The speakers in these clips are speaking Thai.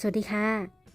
สวัสดีค่ะ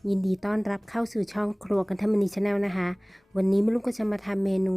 ยินดีต้อนรับเข้าสู่ช่องครัวกันทมณีชาแนลนะคะ วันนี้แม่ลุงก็จะมาทำเมนู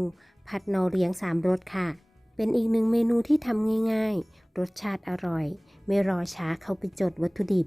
ผัดนอเรียงสามรสค่ะ เป็นอีกหนึ่งเมนูที่ทำง่ายๆ รสชาติอร่อย ไม่รอช้าเข้าไปจดวัตถุดิบ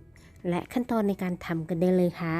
และขั้นตอนในการทำกันได้เลยค่ะ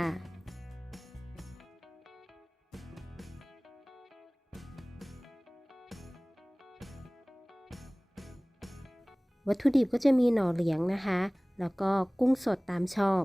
วัตถุดิบก็จะมีหน่อเหลียงนะคะ แล้วก็กุ้งสดตามชอบ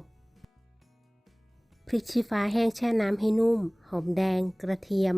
พริกชี้ฟ้าแห้งแช่น้ำให้นุ่ม หอมแดง กระเทียม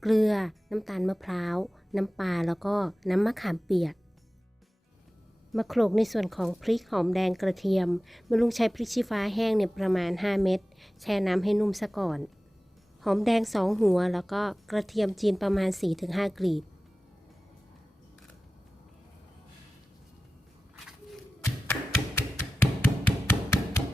เกลือ น้ำตาลมะพร้าว น้ำปลา แล้วก็น้ำมะขามเปียก มาโขลกในส่วนของพริกหอมแดงกระเทียมมะลุงใช้พริกชี้ฟ้าแห้งเนี่ยประมาณ 5 เม็ด แช่น้ำให้นุ่มซะก่อน หอมแดง 2 หัว แล้วก็กระเทียมจีนประมาณ 4-5 กลีบ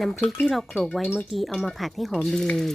น้ำพริกที่เราโขลกไว้เมื่อกี้เอามาผัดให้หอมดีเลย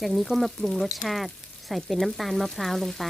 จากนี้ก็มาปรุงรสชาติ ใส่เป็นน้ำตาลมะพร้าวลงไป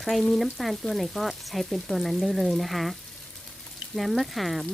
ใครมีน้ำตาลตัวไหนก็ใช้เป็นตัวนั้นได้เลยนะคะ น้ำมะขาม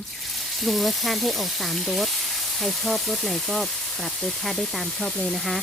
ปรุงรสชาติให้ออกสามรส ใครชอบรสไหนก็ปรับรสชาติได้ตามชอบเลยนะคะ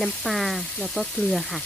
น้ำปลาแล้วก็เกลือค่ะ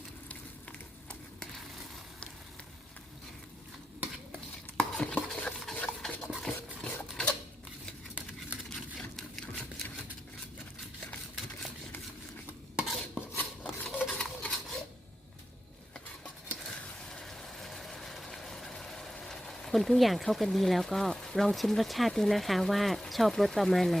คนทุกอย่างเข้ากันดีแล้วก็ลองชิมรสชาติดูนะคะว่าชอบรสประมาณไหน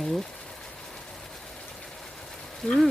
อืม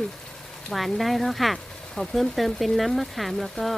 หวานได้แล้วค่ะ ขอเพิ่มเติมเป็นน้ำมะขามแล้วก็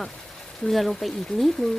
เกลือลงไปอีกนิดนึง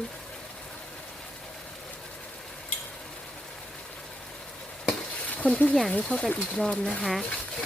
คนทุกอย่างให้เข้ากันอีกรอบนะคะ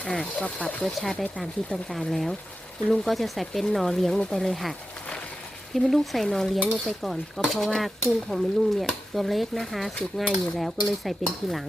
อ่า ก็ปรับรสชาติได้ตามที่ต้องการแล้ว ลุงก็จะใส่เป็นหน่อเลี้ยงลงไปเลยค่ะ ที่แม่ลุงใส่นอเลี้ยงลงไปก่อน ก็เพราะว่ากุ้งของแม่ลุงเนี่ยตัวเล็กนะคะสุกง่ายอยู่แล้วก็เลยใส่เป็นทีหลัง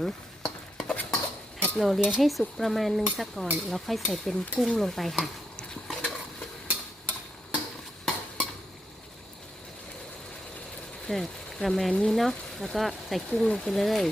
ผัดนอเลี้ยงให้สุกประมาณนึงซะก่อน แล้วค่อยใส่เป็นกุ้งลงไปค่ะประมาณนี้เนาะแล้วก็ใส่กุ้งลงไปเลย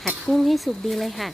ผัดกุ้งให้สุกดีเลยค่ะ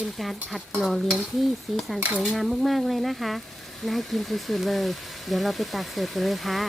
เป็นการผัดหน่อเลี้ยงที่สีสันสวยงามมากๆเลยนะคะ น่ากินสุดๆเลย เดี๋ยวเราไปตักเสิร์ฟกันเลยค่ะ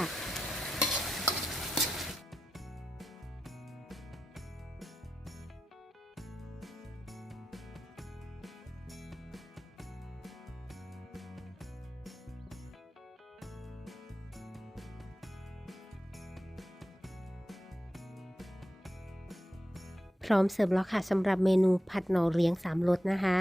ร้อมเสิร์ฟแล้วค่ะสำหรับเมนูผัดหน่อเลี้ยงสามรสนะคะ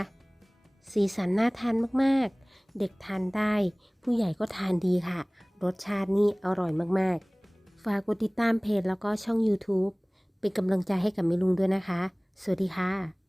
สีสันน่าทานมากๆ เด็กทานได้ ผู้ใหญ่ก็ทานดีค่ะ รสชาตินี่อร่อยมากๆ ฝากกดติดตามเพจแล้วก็ช่อง YouTube เป็นกำลังใจให้กับเมลุงด้วยนะคะ สวัสดีค่ะ